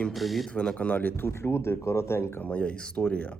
Всім привіт! Ви на каналі Тут Люди. Коротенька моя історія,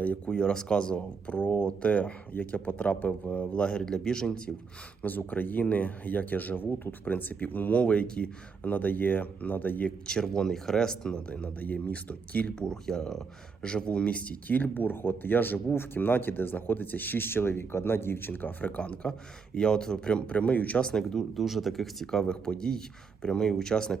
яку я розказував про те, як я потрапив е, в лагерь для біженців з України, як я живу. Тут, в принципі, умови, які надає, надає Червоний Хрест, надає, місто Тільбург. Я живу в місті Тільбург. От я живу в кімнаті, де знаходиться шість чоловік, одна дівчинка, африканка. І я от прям, прямий учасник ду- дуже таких цікавих подій. Прямий учасник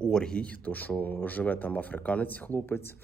оргій, то що живе там африканець, хлопець,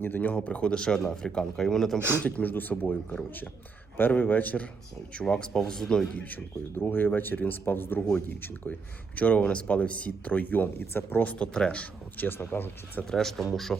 і до нього приходить ще одна африканка. І вони там крутять між собою. Коротше. Перший вечір чувак спав з одною дівчинкою, другий вечір він спав з другою дівчинкою. Вчора вони спали всі троєм, і це просто треш. От, чесно кажучи, це треш, тому що,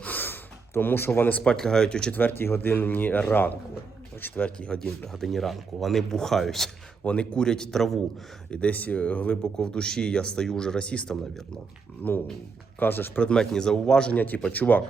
тому що вони спать лягають о 4 годині ранку. О 4 годині, годині ранку. Вони бухають, вони курять траву. І десь е, глибоко в душі я стаю вже расистом, навірно. Ну, кажеш предметні зауваження, типу, чувак.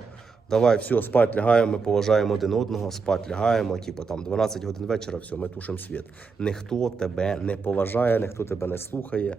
Давай, все, спать лягаємо, ми поважаємо один одного, спать лягаємо, типу там 12 годин вечора, все, ми тушимо світ. Ніхто тебе не поважає, ніхто тебе не слухає.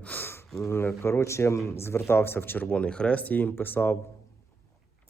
Коротше, звертався в Червоний Хрест, я їм писав.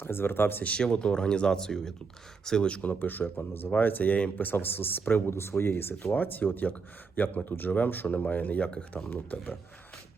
Звертався ще в одну організацію. Я тут силочку напишу, як вона називається. Я їм писав з, з приводу своєї ситуації, от як, як ми тут живемо, що немає ніяких там ну, тебе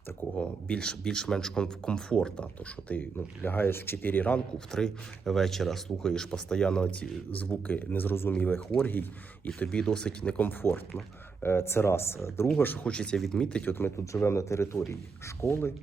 такого більш, більш-менш комфорта. То що ти ну, лягаєш в 4 ранку, в 3 вечора, слухаєш постійно ці звуки незрозумілих оргій, і тобі досить некомфортно. Е, Це раз. Друге, що хочеться відмітити, от ми тут живемо на території школи.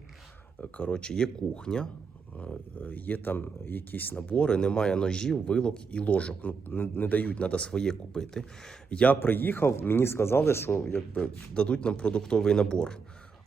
Е, Коротше, є кухня, е, є там якісь набори, немає ножів, вилок і ложок. Ну, не, дають, треба своє купити. Я приїхав, мені сказали, що якби дадуть нам продуктовий набор.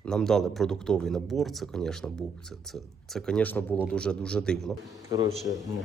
Нам дали продуктовий набор. Це, звісно, був це, це, це, звісно, було дуже дуже дивно. Коротше, ну,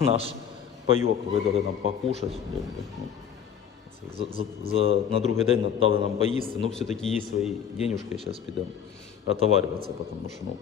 наш пайок видали нам покушати. ну, За, за, за, на другий день дали нам поїсти. Ну, все-таки є свої денюжки, зараз підемо отоварюватися, тому що ну,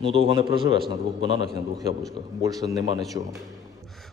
ну, довго не проживеш на двох бананах і на двох яблучках. Більше нема нічого.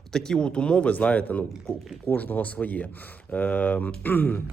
Такі от умови, знаєте, ну, кожного своє. Е,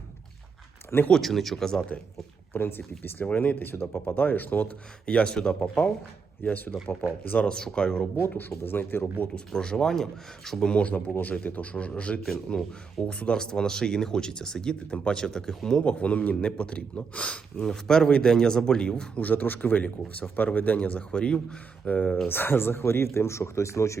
не хочу нічого казати. От, в принципі, після війни ти сюди попадаєш. Ну от я сюди попав. Я сюди попав. Зараз шукаю роботу, щоб знайти роботу з проживанням, щоб можна було жити. То що жити ну, у государства на шиї не хочеться сидіти, тим паче в таких умовах воно мені не потрібно. В перший день я заболів, вже трошки вилікувався. В перший день я захворів. Е, захворів тим, що хтось ночі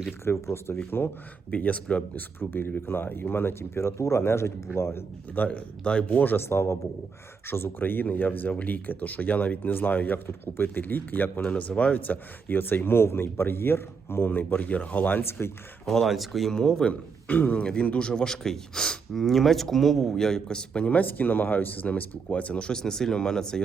відкрив просто вікно. Я сплю, сплю біля вікна, і у мене температура, нежить була. Дай, дай Боже, слава Богу, що з України я взяв ліки. То що я навіть не знаю, як тут купити ліки, як вони називаються. І оцей мовний бар'єр, мовний бар'єр голландський, голландської мови. Він дуже важкий. Німецьку мову я якось по-німецьки намагаюся з ними спілкуватися, але щось не сильно в мене це й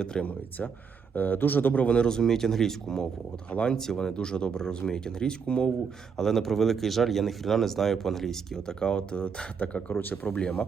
отримується. Е, Дуже добре вони розуміють англійську мову. От голландці вони дуже добре розуміють англійську мову, але на превеликий жаль, я ніхрена не знаю по-англійськи. Отака от е, така коротше проблема.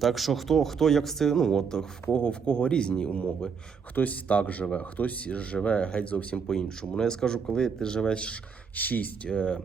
Так що хто хто як це, ну от в кого в кого різні умови. Хтось так живе, хтось живе геть зовсім по-іншому. Ну я скажу, коли ти живеш шість. е,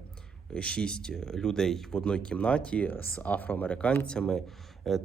Шість людей в одній кімнаті з афроамериканцями,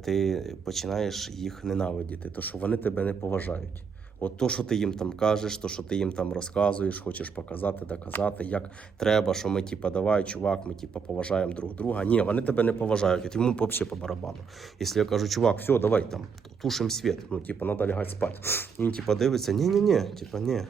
ти починаєш їх ненавидіти, то що вони тебе не поважають. От то, що ти їм там кажеш, то, що ти їм там розказуєш, хочеш показати, доказати, як треба, що ми, типа, давай, чувак, ми типа поважаємо друг друга. Ні, вони тебе не поважають, от йому взагалі по барабану. Якщо я кажу, чувак, все, давай там тушим світ, ну, типа, треба лягати спати. Він типа дивиться, ні, ні, ні, типа, ні,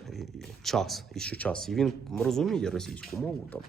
час, і ще час. І він розуміє російську мову там.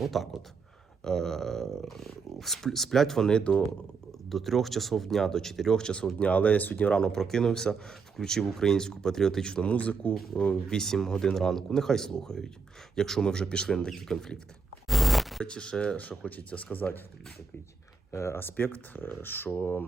Отак от. Е, Сплять вони до, до трьох часов дня, до чотирьох часов дня. Але я сьогодні рано прокинувся, включив українську патріотичну музику е, 8 годин ранку. Нехай слухають, якщо ми вже пішли на такі конфлікти. Речі, ще, ще хочеться сказати такий е, аспект, що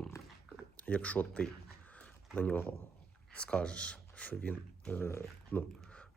якщо ти на нього скажеш, що він, ну,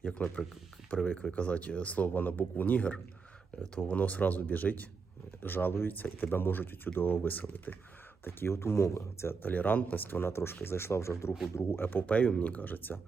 як ми при- привикли казати слово на букву нігер, то воно сразу біжить, е, жалується і тебе можуть отсюди виселити. Такі от умови. Ця толерантність, вона трошки зайшла вже в другу другу епопею, мені кажеться.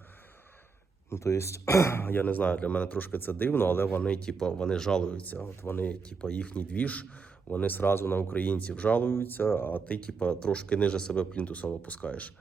Ну, то есть, я не знаю, для мене трошки це дивно, але вони, типу, вони жалуються. От вони, типу, їхній двіж, вони сразу на українців жалуються, а ти, типу, трошки ниже себе плінтусом опускаєш.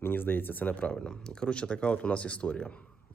Мені здається, це неправильно. Коротше, така от у нас історія.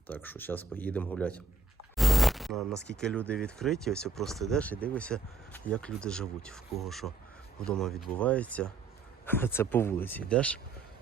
Так що зараз поїдемо гуляти. Наскільки люди відкриті, ось просто йдеш і дивишся, як люди живуть, в кого що вдома відбувається. Це по вулиці йдеш.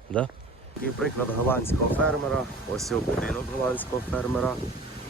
Да? Такий приклад голландського фермера. Ось будинок голландського фермера.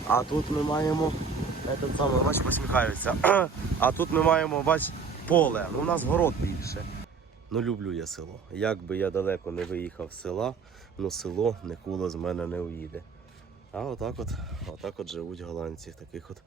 А тут ми маємо этот самий, бач, посміхаються. А тут ми маємо, бач, поле. Ну, у нас город більше. Ну, люблю я село. Як би я далеко не виїхав з села, ну село ніколи з мене не уїде. А отак от, отак от живуть голландці в таких от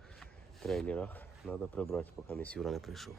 трейлерах. Треба прибрати, поки місюра не прийшов.